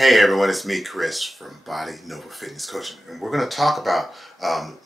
Hey everyone, it's me, Chris from Body Nova Fitness Coaching, and we're going to talk about um,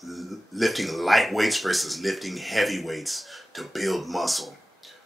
lifting light weights versus lifting heavy weights to build muscle.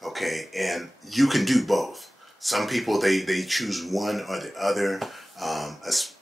Okay, and you can do both. Some people they they choose one or the other. Um, as,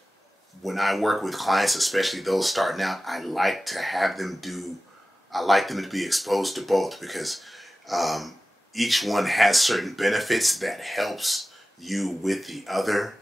when I work with clients, especially those starting out, I like to have them do. I like them to be exposed to both because um, each one has certain benefits that helps you with the other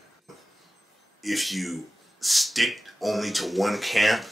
if you stick only to one camp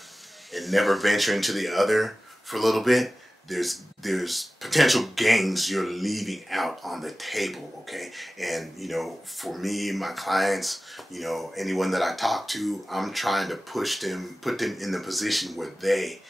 and never venture into the other for a little bit, there's there's potential gains you're leaving out on the table, okay? And you know, for me, my clients, you know, anyone that I talk to, I'm trying to push them, put them in the position where they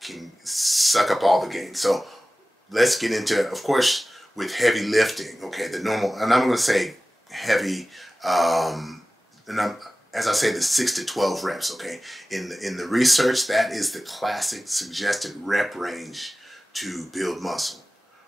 can suck up all the gains. So let's get into, of course, with heavy lifting, okay, the normal, and I'm to say heavy, um, and I'm as I say, the six to 12 reps, okay? In the, in the research, that is the classic suggested rep range to build muscle,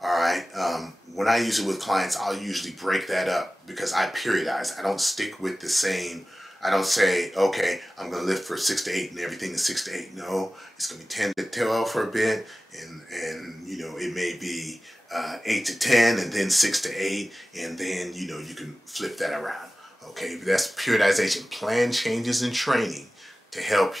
all right? Um, when I use it with clients, I'll usually break that up because I periodize. I don't stick with the same, I don't say, okay, I'm gonna lift for six to eight and everything is six to eight. No, it's gonna be 10 to 12 for a bit and, and you know, it may be uh, eight to 10 and then six to eight and then, you know, you can flip that around. Okay, that's periodization. Plan changes in training to help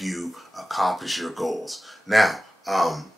you accomplish your goals. Now, um,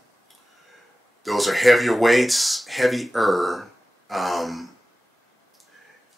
those are heavier weights, heavier. Um,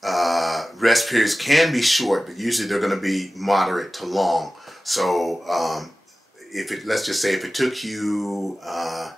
uh, rest periods can be short, but usually they're going to be moderate to long. So, um, if it, let's just say if it took you, uh,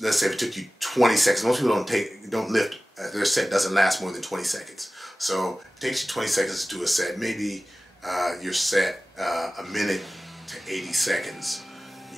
let's say if it took you 20 seconds, most people don't take, don't lift, uh, their set doesn't last more than 20 seconds. So it takes you 20 seconds to do a set. Maybe uh, you're set uh, a minute to 80 seconds,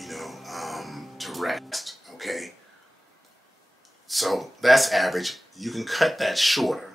you know, um, to rest, okay? So that's average. You can cut that shorter,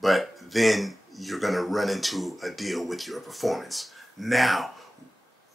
but then you're going to run into a deal with your performance. Now,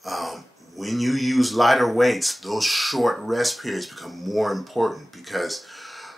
um, when you use lighter weights, those short rest periods become more important because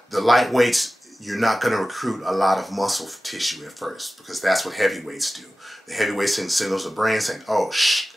the light weights you're not going to recruit a lot of muscle tissue at first because that's what heavyweights do. The heavyweights send signals to the brain saying, "Oh, shh,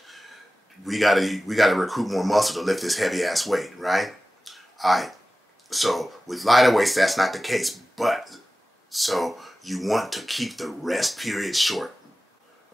we gotta we gotta recruit more muscle to lift this heavy ass weight, right?" All right. So with lighter weights, that's not the case. But so you want to keep the rest period short.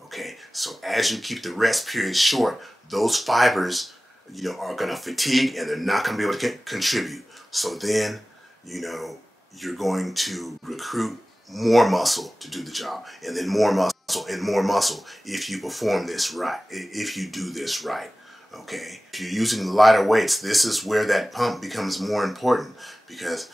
Okay. So as you keep the rest period short, those fibers, you know, are gonna fatigue and they're not gonna be able to contribute. So then, you know, you're going to recruit more muscle to do the job and then more muscle and more muscle if you perform this right, if you do this right. Okay, if you're using lighter weights, this is where that pump becomes more important because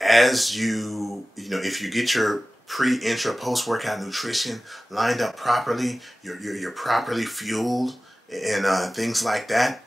as you, you know, if you get your pre, intra, post workout nutrition lined up properly, you're, you're, you're properly fueled and uh, things like that,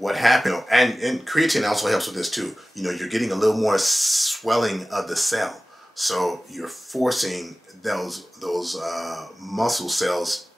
what happened, and, and creatine also helps with this too. You know, you're getting a little more swelling of the cell. So you're forcing those those uh, muscle cells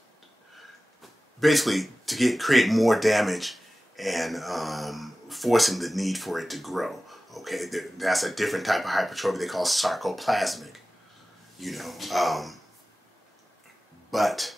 basically to get create more damage and um, forcing the need for it to grow. Okay, that's a different type of hypertrophy they call sarcoplasmic. You know, um, but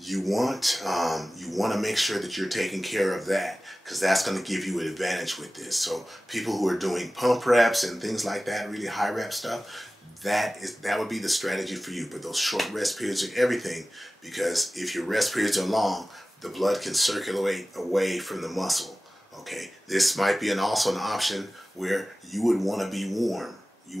you want um, you want to make sure that you're taking care of that because that's going to give you an advantage with this. So people who are doing pump reps and things like that, really high rep stuff, that is that would be the strategy for you. But those short rest periods are everything because if your rest periods are long, the blood can circulate away from the muscle. Okay, this might be an also an option where you would want to be warm. You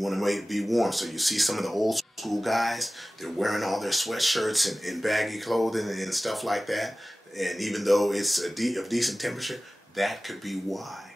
want to be warm. So you see some of the old school guys, they're wearing all their sweatshirts and, and baggy clothing and stuff like that. And even though it's a de of decent temperature, that could be why.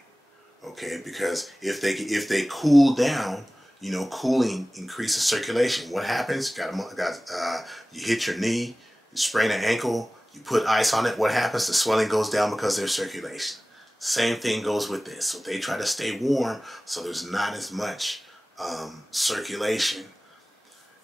Okay, because if they if they cool down, you know, cooling increases circulation. What happens? Got a, got uh, you hit your knee, you sprain an ankle, you put ice on it. What happens? The swelling goes down because there's circulation. Same thing goes with this. So they try to stay warm, so there's not as much um, circulation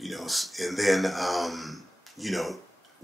you know, and then, um, you know,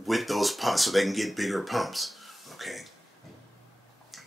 with those pumps so they can get bigger pumps, okay?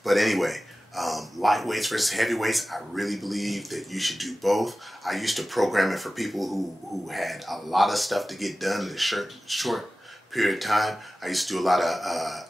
But anyway, um, lightweights versus heavyweights, I really believe that you should do both. I used to program it for people who, who had a lot of stuff to get done in a short, short period of time, I used to do a lot of uh,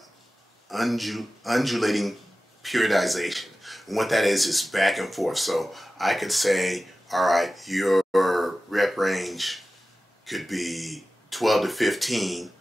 undul undulating periodization. And what that is is back and forth. So I could say, all right, your rep range could be 12 to 15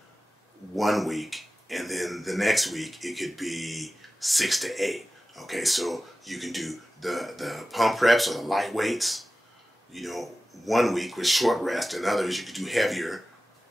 one week, and then the next week it could be six to eight. Okay, so you can do the, the pump reps or the light weights, you know, one week with short rest, and others you could do heavier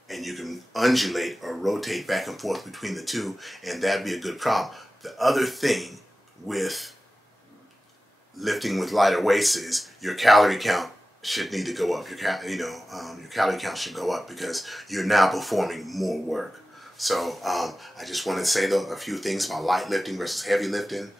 and you can undulate or rotate back and forth between the two, and that'd be a good problem. The other thing with lifting with lighter weights is your calorie count should need to go up. Your cal- you know um, your calorie count should go up because you're now performing more work. So um, I just want to say though a few things about light lifting versus heavy lifting.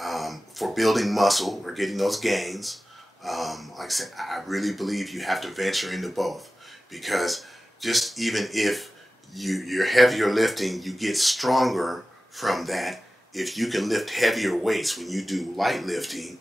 Um, for building muscle or getting those gains, um, like I said, I really believe you have to venture into both because just even if you you're heavier lifting, you get stronger from that. If you can lift heavier weights when you do light lifting,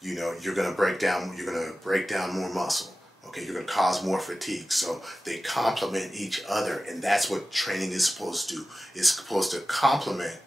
you know you're going to break down. You're going to break down more muscle. Okay, you're going to cause more fatigue. So they complement each other, and that's what training is supposed to do. It's supposed to complement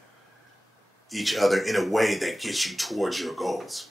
each other in a way that gets you towards your goals.